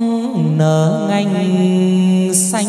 nở ngành xanh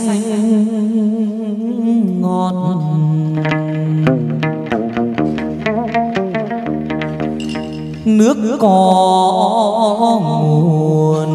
ngọt. Nước có nguồn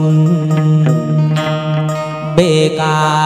bể cả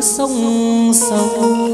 sông sâu.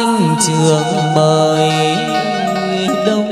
Sinh trường mời đông.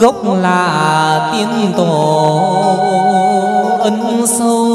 Gốc là tiên tổ ân sâu.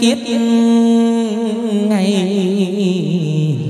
Nhân tiết ngày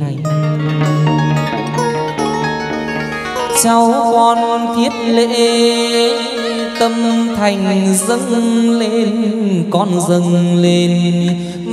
lành. Cháu con thiết lễ tâm thành dâng lên, con dâng lên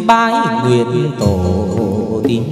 bái nguyện tổ tiên.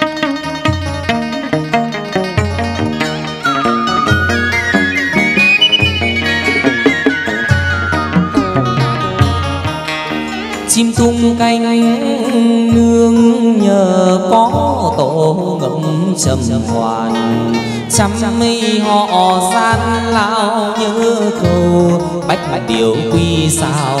Trầm hoàn trăm mây họ gian lao nhớ cầu, bách bạch điều quy sao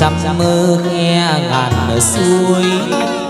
trăm mơ khe ngàn suối,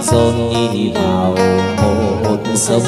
dồn đi vào một sông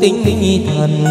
tinh thần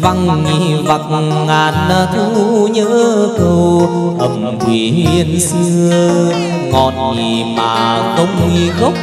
văng vặc ngàn thu nhớ cầu thủy hiên xưa. Ngọt nhì mà không gốc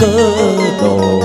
cơ đồ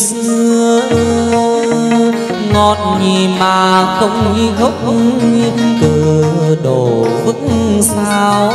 xưa. Ngọt nhì mà không gốc cờ đồ vức sao?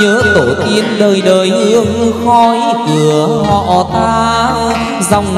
Nhớ tổ tiên đời đời hương khói cửa họ ta, dòng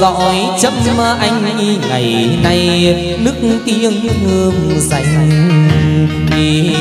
dõi chấm anh ngày nay, nước tiếng hương dành đi.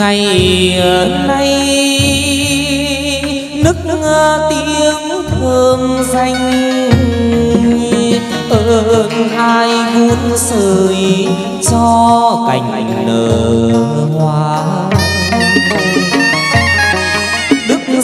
Ngày nay nức tiếng thơm danh ơn hai vun sưởi cho cành nở hoa.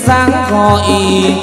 Giang gọi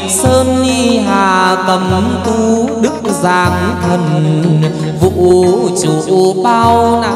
sơn ni hà tầm tu đức giang thần. Vũ trụ bao na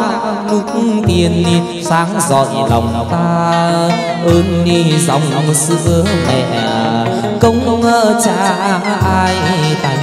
lúc tiền, sáng dọi lòng ta. Ơn ni dòng xưa mẹ, công cha ai tài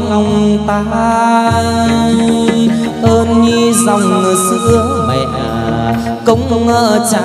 lòng ta. Ơn nhi dòng xưa mẹ, công cha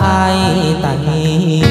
ai tay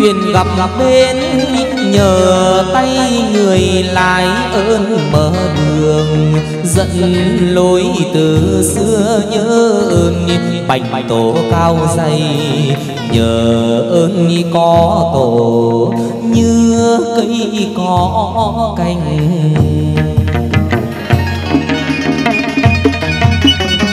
thuyền gặp bên nhờ tay người lái ơn mở đường. Dẫn lối từ xưa nhớ ơn bành tổ cao dày nhờ ơn có tổ như cây cỏ cành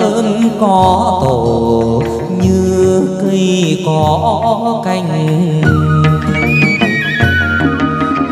ơn có tổ, như cây có cành.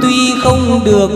Tuy không được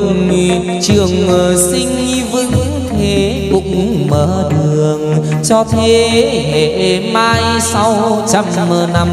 trường sinh vững thế cũng mở đường cho thế hệ mai sau. Trăm năm,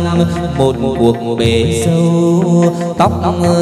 một cuộc bể dâu tóc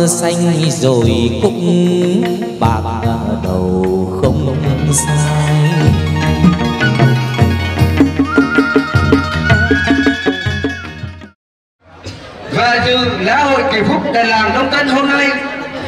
xanh rồi cũng bạc kỳ làng đông tân hôm nay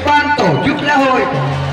ban tổ chức lễ hội.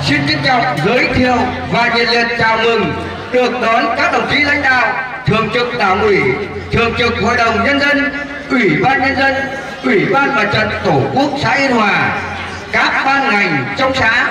Xin trân trọng giới thiệu và nhiệt liệt chào mừng được đón các đồng chí lãnh đạo thường trực đảng ủy thường trực hội đồng nhân dân ủy ban nhân dân ủy ban mặt trận tổ quốc xã yên hòa các ban ngành trong xã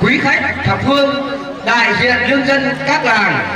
quý khách thập phương đại diện nhân dân các làng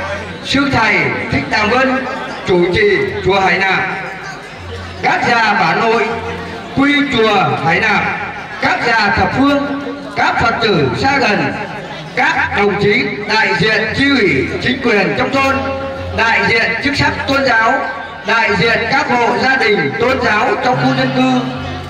sư thầy thích Tàng vân chủ trì chùa hải Nam, các già bà nội quy chùa hải nạp các già thập phương, các phật tử xa gần, các đồng chí đại diện chi ủy chính quyền trong thôn, đại diện chức sắc tôn giáo, đại diện các hộ gia đình tôn giáo trong khu dân cư,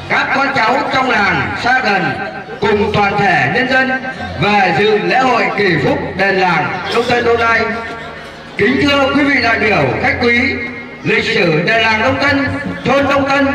các con cháu trong làng xa gần cùng toàn thể nhân dân về dự lễ hội kỳ phúc đền làng đông tân đô lai. Kính thưa quý vị đại biểu, khách quý, lịch sử đền làng đông tân, thôn đông tân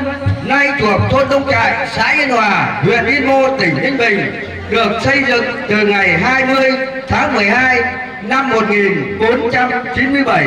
nay thuộc thôn đông trại, xã yên hòa, huyện yên mô, tỉnh ninh bình, được xây dựng từ ngày 20 tháng 12 năm 1497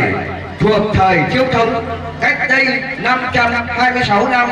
thuộc thời chiếu thống, cách đây 526 năm.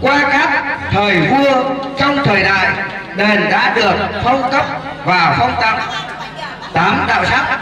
Qua các thời vua, trong thời đại, đền đã được phong cấp và phong tặng tám đạo sắc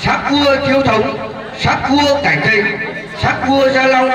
sắc vua chiếu thống, sắc vua cảnh thịnh sắc vua gia long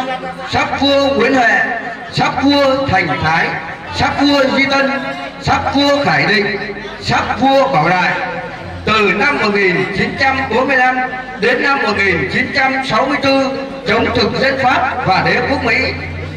sắc vua nguyễn huệ sắc vua thành thái sắc vua duy tân sắc vua khải định sắc vua bảo đại từ năm 1945 đến năm 1964 chống thực dân Pháp và đế quốc Mỹ.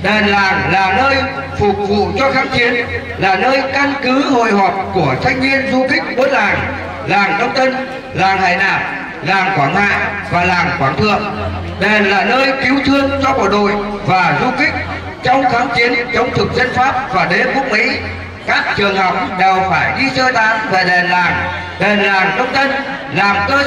Đền làng là nơi phục vụ cho kháng chiến, là nơi căn cứ hội họp của thanh niên du kích bốn làng, làng Đông Tân, làng Hải Nạp, làng Quảng Hạ và làng Quảng Thượng. Đền là nơi cứu thương cho bộ đội và du kích trong kháng chiến chống thực dân Pháp và đế quốc Mỹ. Các trường học đều phải đi sơ tán về đền làng. Đền làng Đông Tân làm cơ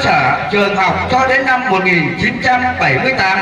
sở trường học cho đến năm 1978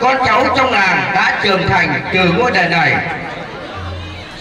con cháu trong làng đã trưởng thành từ ngôi đền này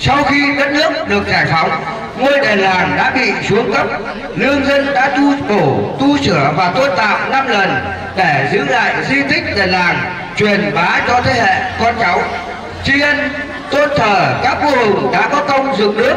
sau khi đất nước được giải phóng, ngôi đền làng đã bị xuống cấp, lương dân đã tu bổ, tu sửa và tôn tạo năm lần để giữ lại di tích đền làng, truyền bá cho thế hệ con cháu. Tri ân, tôn thờ các vua hùng đã có công dựng nước.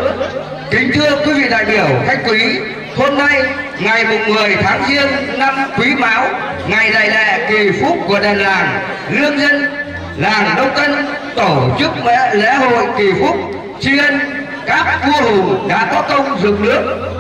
Kính thưa quý vị đại biểu, khách quý, hôm nay, ngày mùng 10 tháng giêng năm quý mão, ngày đại lệ kỳ phúc của đền làng, lương dân, làng đông tân tổ chức lễ hội kỳ phúc tri ân, các vua hùng đã có công dựng nước.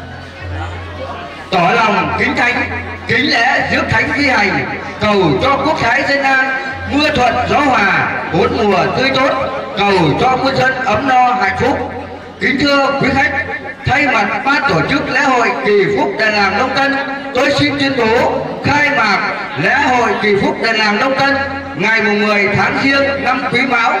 Tỏ lòng kính thánh, kính lễ dưỡng thánh thi hành, cầu cho quốc thái dân an, mưa thuận gió hòa, bốn mùa tươi tốt, cầu cho quân dân ấm no hạnh phúc. Kính thưa quý khách, thay mặt ban tổ chức lễ hội kỳ phúc đền làng đông tân, tôi xin tuyên bố khai mạc lễ hội kỳ phúc đền làng đông tân ngày 10 tháng riêng năm quý mão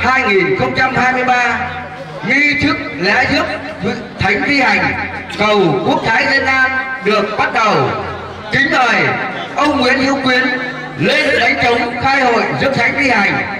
2023 nghi thức, lễ giúp thánh thi hành cầu quốc thái dân an được bắt đầu kính mời ông Nguyễn Hữu Quyến lên đánh trống khai hội giúp thánh thi hành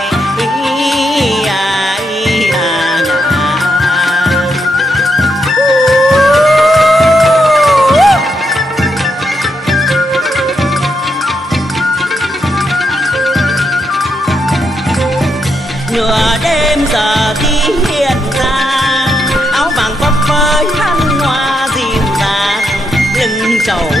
show.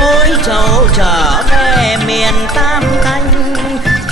thôi châu trở về miền tam thanh.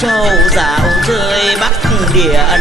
Châu dạo rơi bắc địa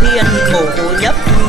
thiên cổ nhất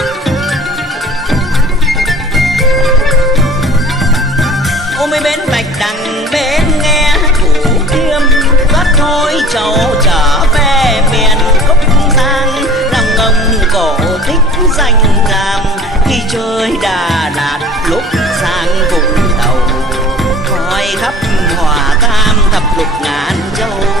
đục ngàn châu.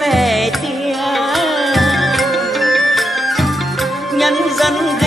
về tiền. Nhân dân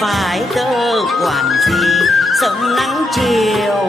phải tơ quản gì? Sớm nắng chiều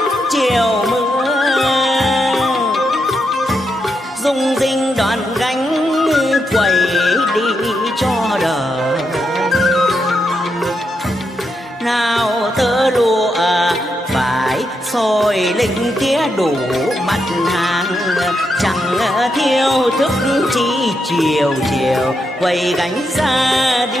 chẳng thức chi chiều chiều quay gánh ra đi.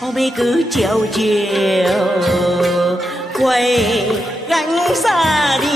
Ôi cứ chiều chiều quay gánh xa đi.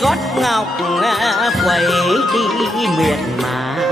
Gót ngọc quẩy đi miệt mài.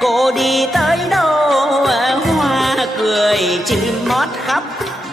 Cô đi tới đâu à, hoa cười chim mót khắp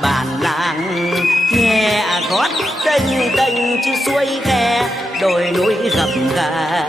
bản làng nghe gót tênh tênh chứ xuôi khe, đồi núi gập ghềnh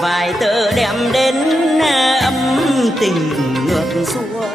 vài tờ đem đến à, âm tình ngược xuôi.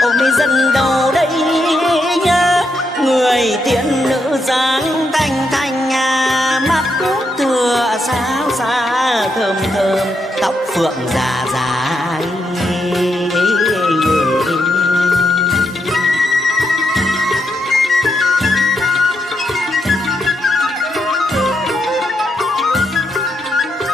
Ôm dân đầu đây nhớ người tiên nữ dáng thanh thanh à, mắt thừa sáng xa thơm thơm tóc phượng già già.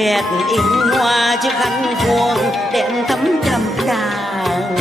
Nguyệt in hoa chiếc khăn vuông đèn thấm trầm đàng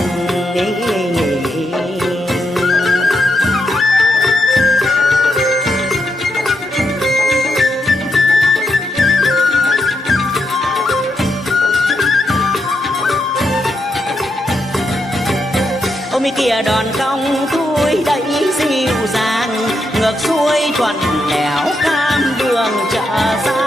Ôm kia đòn cong tôi đẩy dịu dàng, ngược xuôi thuận lẻo cam đường chợ ra.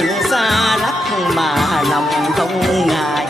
Đường xa lắc mà lòng không ngại.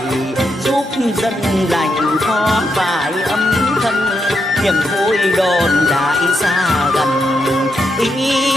Giúp dân lành khó phải âm thân, niềm vui đồn đại xa gần. Ý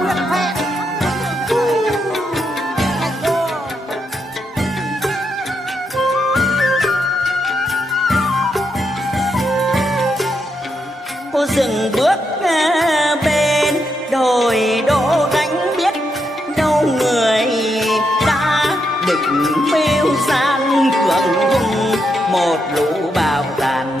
liêu gian thượng dung, một lũ bạo tàn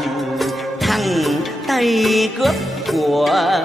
thằng tay cướp của,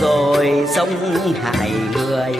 rồi sông hại người.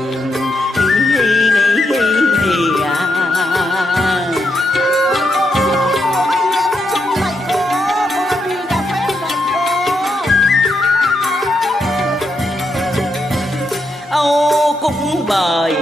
Âu cũng bởi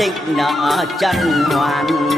định nợ chân hoàn.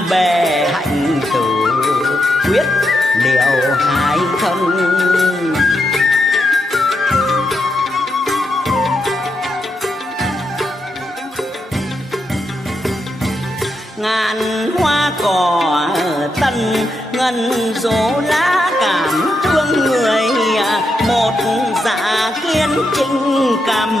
I'm.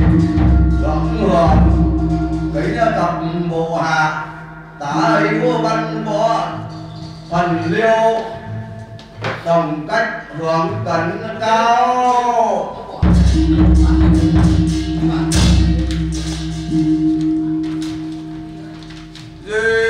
rồi đấy bộ hạ tả ấy vua văn võ. Thần liêu. Đồng cách hướng tấn cao. Duy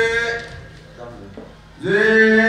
duy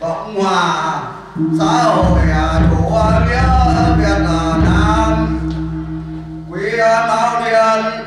cộng hòa. Xã hội chủ nghĩa việt nam quý mão Thiên.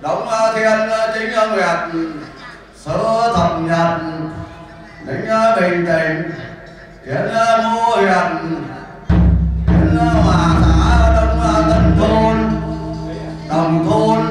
Đống à, thiên à, chính à, nguyệt. Sơ thập nhật. Lính bình định tiến Ngũ huyện tiến hòa xã, đông tân thôn. Đồng thôn.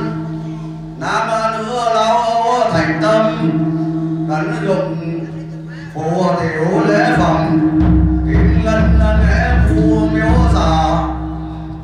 Nam nữ lão thành tâm. Tận dụng, phù tiểu, lễ phẩm. Kim ngân lễ phù miếu sở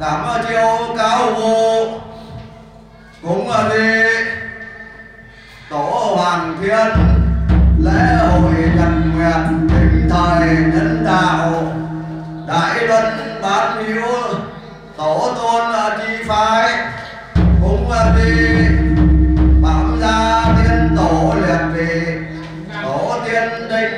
cảm chiêu cao vô. Cũng đi. Tổ hoàng thiên, lễ hội nhật nguyện tình thời nhân đạo. Đại luân bán hiếu tổ tôn chi phái. Cũng đi.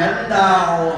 Nhân đạo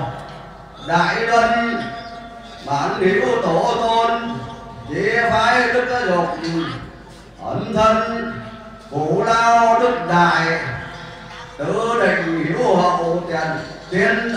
đại luân bản hữu tổ tôn chế phái đức dục ẩn thân, cụ lao đức đại tứ định hữu hậu tiền, tiên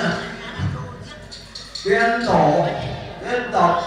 tiên tổ, tiên tộc,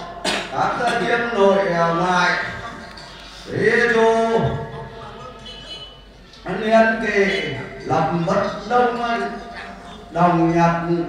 các thiên nội ngoại Thế chu Niên kỳ, lập bất đông Đồng nhật,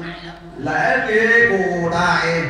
lễ kỳ cụ đại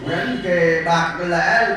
Nguyễn kỳ bạc lễ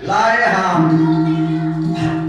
lai hàm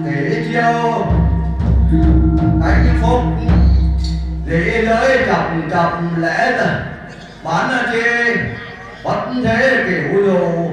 Kỷ chiêu. Hạnh phúc Lý lưới chậm chậm lễ Bán chi, Bất thế kiểu dù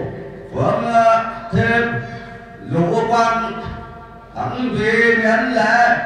vướng thêm lũ quan, thắng duy miễn lễ.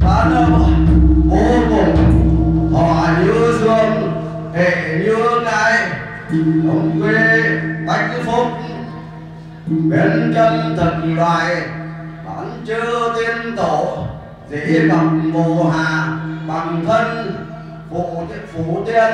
Bán vô cùng họ như dương hệ như ngài, đồng quê bách phúc. Bên chân thật loài, bản chư tiên tổ dĩ bằng mồ hà bằng thân. Phụ phụ tiên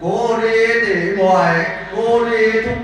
cô đi tỉ muội cô đi thúc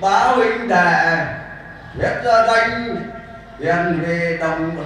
bá huynh đệ. Viết ra danh tiền về đồng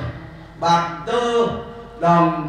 bạc tư đồng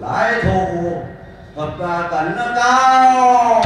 lái thù thật cẩn cao.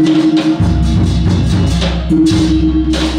Thank you.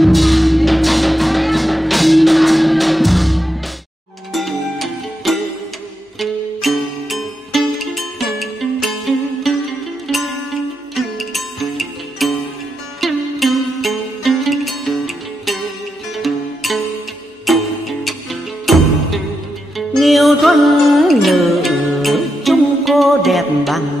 Bằng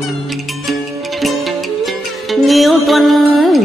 Nghiêu tuân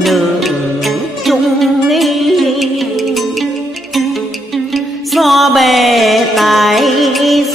nữ chung ni. Do bề tài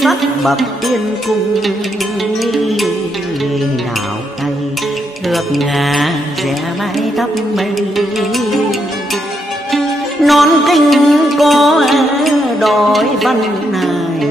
sắc bậc tiên cung nào tay thước ngà rẽ mái tóc mây. Non kinh có đòi văn này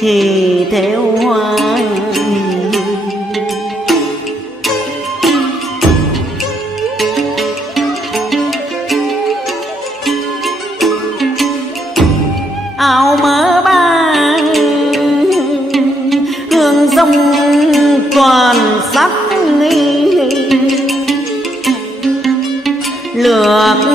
thì theo hoa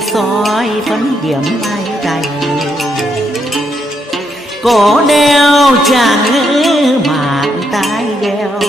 soi phấn điểm mai tay. Cổ đeo chàng ngữ mạng tai đeo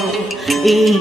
y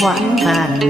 hoãn bàn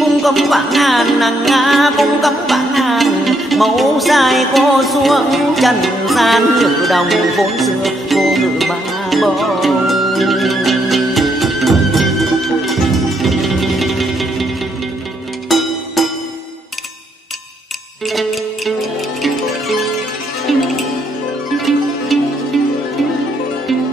cung cấm vạn hàn, nàng nga cung cấm vạn hàn, mẫu dài cô xuống trần gian, nhự đồng vốn